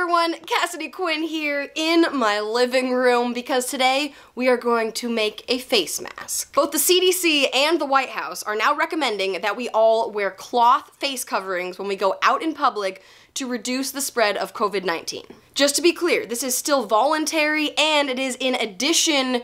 everyone, Cassidy Quinn here in my living room because today we are going to make a face mask. Both the CDC and the White House are now recommending that we all wear cloth face coverings when we go out in public to reduce the spread of COVID-19. Just to be clear, this is still voluntary and it is in addition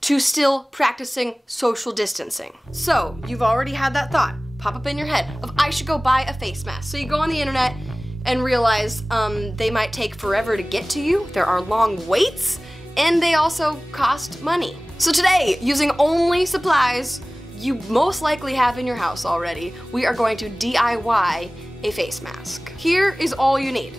to still practicing social distancing. So, you've already had that thought pop up in your head of I should go buy a face mask. So you go on the internet and realize um, they might take forever to get to you, there are long waits, and they also cost money. So today, using only supplies you most likely have in your house already, we are going to DIY a face mask. Here is all you need.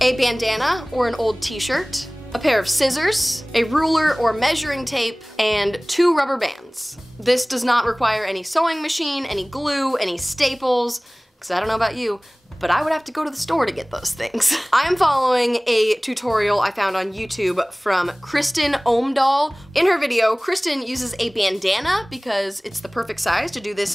A bandana or an old t-shirt, a pair of scissors, a ruler or measuring tape, and two rubber bands. This does not require any sewing machine, any glue, any staples, because I don't know about you, but I would have to go to the store to get those things. I am following a tutorial I found on YouTube from Kristen Omdahl. In her video, Kristen uses a bandana because it's the perfect size to do this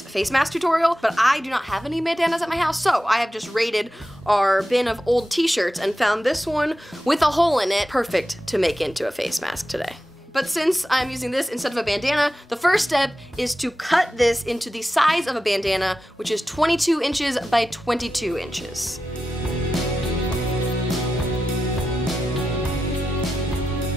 face mask tutorial, but I do not have any bandanas at my house, so I have just raided our bin of old t-shirts and found this one with a hole in it, perfect to make into a face mask today. But since I'm using this instead of a bandana, the first step is to cut this into the size of a bandana, which is 22 inches by 22 inches.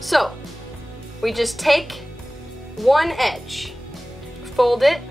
So, we just take one edge, fold it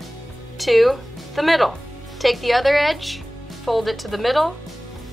to the middle. Take the other edge, fold it to the middle,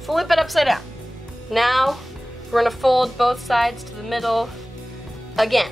flip it upside down. Now, we're gonna fold both sides to the middle, Again,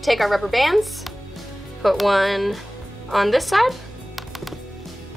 take our rubber bands, put one on this side,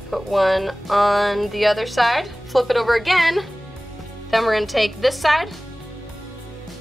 put one on the other side, flip it over again, then we're gonna take this side,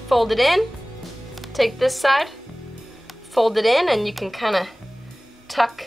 fold it in, take this side, fold it in, and you can kind of tuck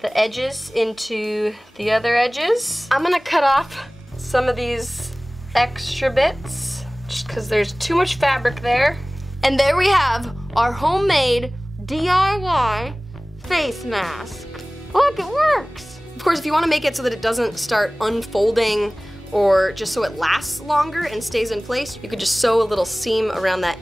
the edges into the other edges. I'm gonna cut off some of these extra bits just because there's too much fabric there. And there we have our homemade DIY face mask. Look, it works. Of course, if you wanna make it so that it doesn't start unfolding or just so it lasts longer and stays in place, you could just sew a little seam around that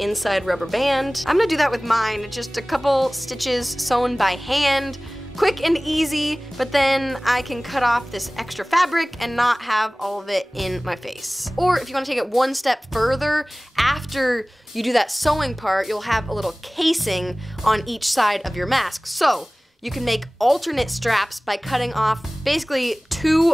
inside rubber band. I'm gonna do that with mine, just a couple stitches sewn by hand, quick and easy, but then I can cut off this extra fabric and not have all of it in my face. Or if you wanna take it one step further, after you do that sewing part, you'll have a little casing on each side of your mask. So you can make alternate straps by cutting off basically two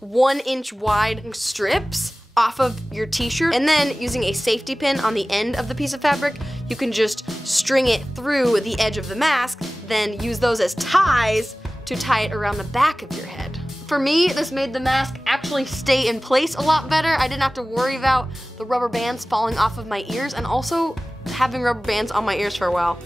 one inch wide strips off of your t-shirt and then using a safety pin on the end of the piece of fabric you can just string it through the edge of the mask then use those as ties to tie it around the back of your head. For me, this made the mask actually stay in place a lot better. I didn't have to worry about the rubber bands falling off of my ears and also having rubber bands on my ears for a while.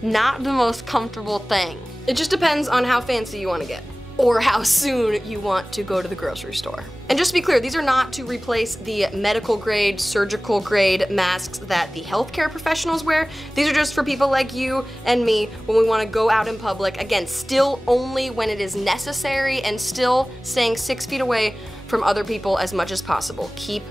Not the most comfortable thing. It just depends on how fancy you want to get or how soon you want to go to the grocery store. And just to be clear, these are not to replace the medical grade, surgical grade masks that the healthcare professionals wear. These are just for people like you and me when we want to go out in public. Again, still only when it is necessary and still staying six feet away from other people as much as possible. Keep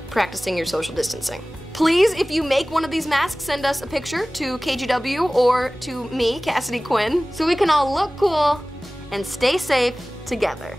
practicing your social distancing. Please, if you make one of these masks, send us a picture to KGW or to me, Cassidy Quinn, so we can all look cool and stay safe together.